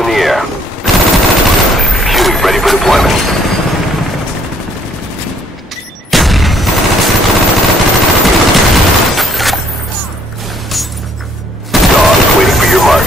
SR-71's in the air. Huey, ready for deployment. Dogs waiting for your mark.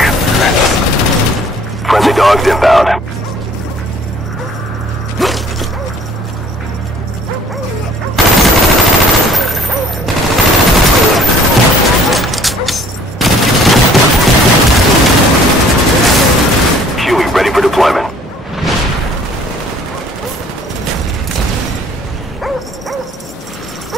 Friendly dogs inbound. Deployment.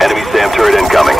Enemy SAM turret incoming.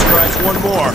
Scratch one more.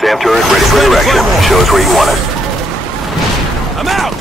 SAM turret ready for direction. Show us where you want it. I'm out!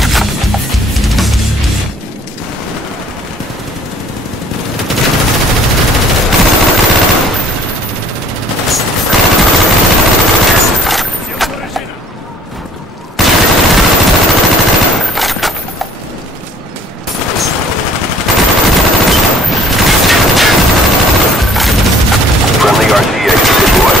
Friendly RCX deployed.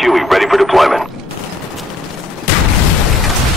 Huey, ready for deployment.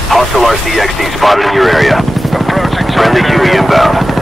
Hostile RCXD spotted in your area. Approaching Friendly area. inbound.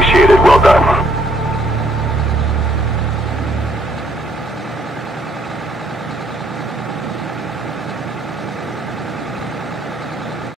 Appreciated. Well done.